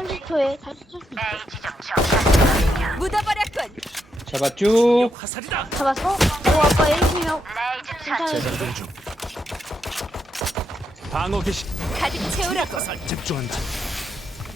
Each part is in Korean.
30초에 다시 있어. 묻어버렸군. 잡았죠? 화살이다. 잡았어? 오 아빠 A팀이요. 괜찮아. 재장전 중. 방어 개시. 가득 채우라고. 화살 집중한다.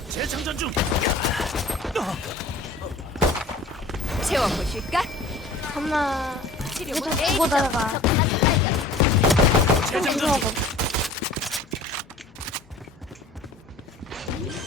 재장전 중. 채워 보실까? 엄마 치료 이거 다 두고 다가. 재장전 중.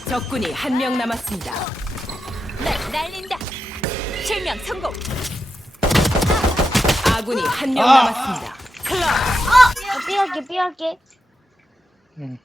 적군이 한 명 남았습니다. 날 날린다. 실명 성공. 아군이 한 명 아. 남았습니다. 클럽. 아, 삐할게 삐할게. 응.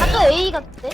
아또 A 같대?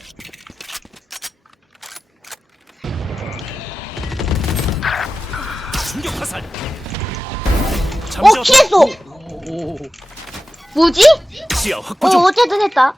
충격 화살. 어 잠시 키했어. 오, 뭐지? 시야 어 확보 중. 어쨌든 했다.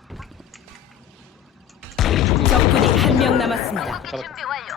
적군이 한 명 남았습니다. 아군이 한명 남았습니다.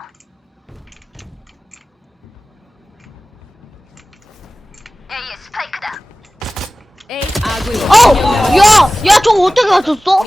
어야야 저거 어떻게 맞췄어?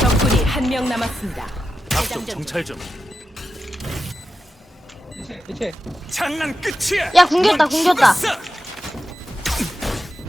적군이 한 명 남았습니다. 앞쪽 정찰 중. 이제 장난 끝이야. 야, 궁겼다, 넌 궁겼다. 죽었어.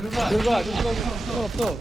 들어가 조심하고 상관없어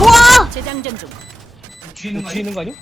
우와 재장전 중. 쥐는 거 쥐는 거 아니야?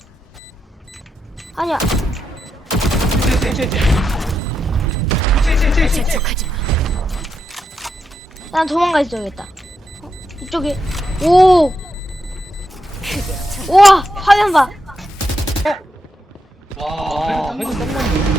아니야. 재촉하지 마. 난 도망가 있어야겠다. 어? 이쪽에 오 우와 화면 봐. 와 회전 딱 맞네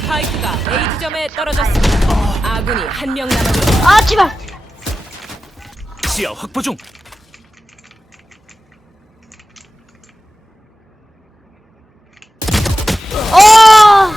스파이크가 A 지점에 떨어졌습니다. 아군이 한 명 남았습니다. 아 제발. 시야 확보 중. 어.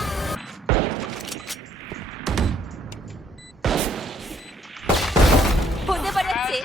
보내버렸지.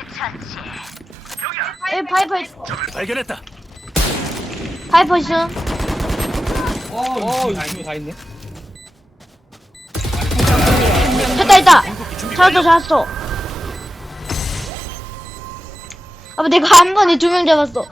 에 바이퍼 발견했다. 바이퍼 있음. 어 이거 다 있네 됐다 됐다. 완료. 잘했어. 아빠 내가 한 번에 두 명 잡았어.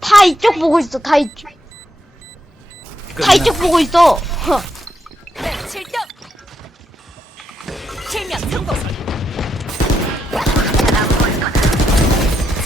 다 이쪽 보고 있어. 다 이쪽. 다. 이쪽 보고 있어. 허. 네, 실점. 실명 성공.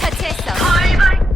차치했어.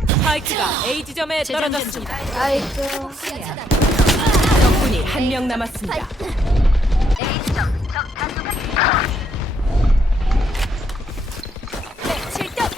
스파이크가 A 지점에 떨어졌습니다. 아이고. 적군이 한 명 남았습니다.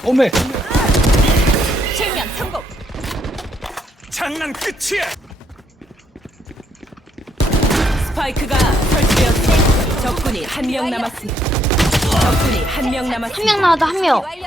오메 실명 성공. 장난 끝이야. 스파이크가 설치되었습니다. 적군이 한 명 남았습니다. 적군이 한명한 남았습니다. 명 나왔다 한 명. 완료.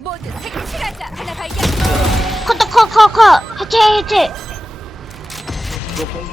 모두 색칠하자. 하나 발견. 컷다 컷컷컷 해체 해체.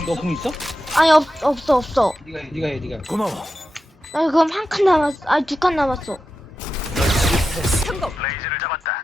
너너공 있어? 아니 없 없어 없어. 네가 해 네가 해 네가 해. 고마워. 아 그럼 한 칸 남았어. 아니 두 칸 남았어. 성공. 레이즈를 잡았다.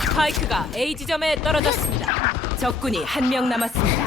스파이크가 A 지점에 떨어졌습니다. 적군이 한 명 남았습니다.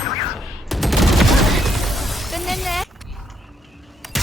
끝냈네.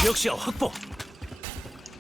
지역 시야 확보.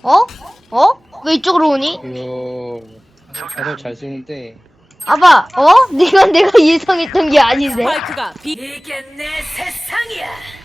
어? 어? 왜 이쪽으로 오니? 이야 자살 잘 쓰는데 아빠, 어? 네가 내가 예상했던 게 아닌데. 스파이크가 B 이게 내 세상이야.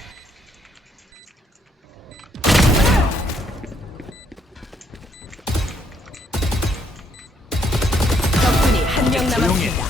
남았습니다.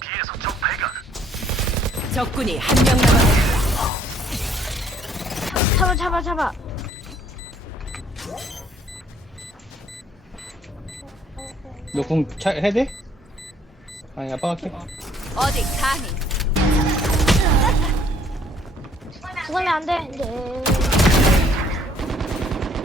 피해서 적 발견. 적군이 한 명 남았습니다. 잡아, 잡아, 잡아. 너공 해야 돼? 아니 아빠가 할게 어디 감히 죽으면 안 돼. 네.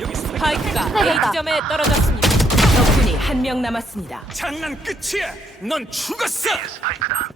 여기 스파이크. 스파이크가 A 끝내겠다. 지점에 떨어졌습니다. 한 명 남았습니다. 장난 끝이야. 넌 죽었어. 스파이크다.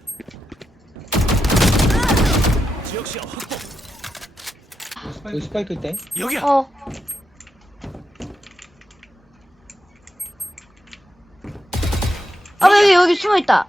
지역 시야 확보. 여기 스파이크 있다 여기야. 어. 아빠 여기 여기 숨어 있다.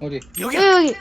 어디 여기야. 여기 여기.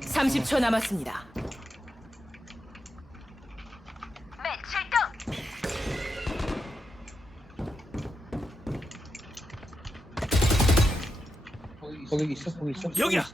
30초 남았습니다. 거기 있어 거기 있어 여기야.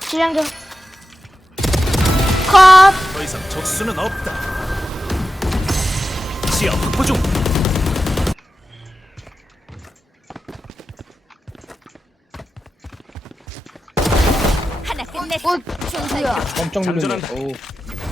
지량전. 컷. 더 이상 적수는 없다. 지하 확보 중. 하나 끝냈어. 어, 뭐야. 깜짝 놀랐네. 오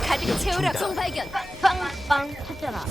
가득 채우라. 총 발견. 빵빵 탔잖아.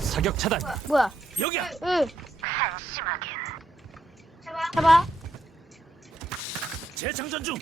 사격 차단. 뭐야? 여기야. 응. 잡아. 재장전 중.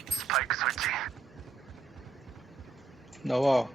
나와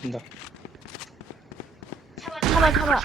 된다 잡아, 잡아.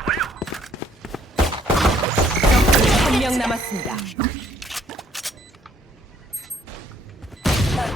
한명 남았습니다.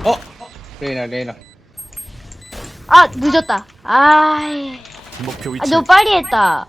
어 레이나 레이나 아, 늦었다. 아이. 목표 아, 위치. 너무 빨리 했다.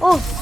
어.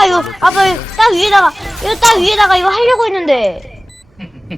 아, 이거, 아빠, 이거 딱 위에다가, 이거 딱 위에다가 이거 하려고 했는데.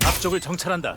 앞쪽을 정찰한다.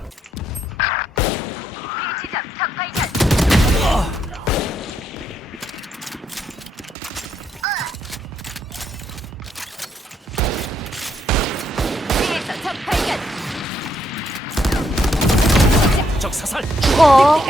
적 사살. 죽어.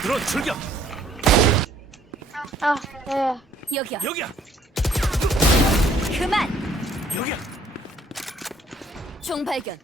드론 출격. 아, 예. 여기야. 여기야. 그만. 여기야. 총 발견.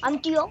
안 뛰어?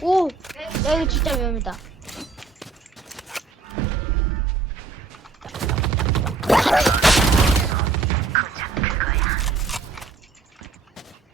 오, 야, 이거 진짜 위험이다.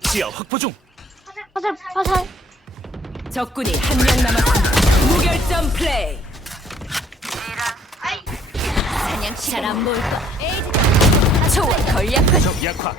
지하 확보 중. 화살, 화살. 적군이 한 명 남았습니다. 무결점 플레이. 사냥 잘안 보일 거. 초월 걸렸군. 적 약화.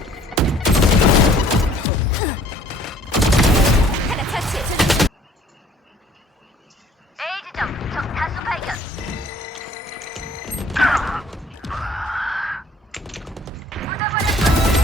하나 차치.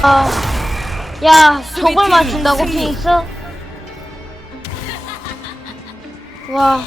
아, 야, 저걸 맞춘다고. 피닉스? 와,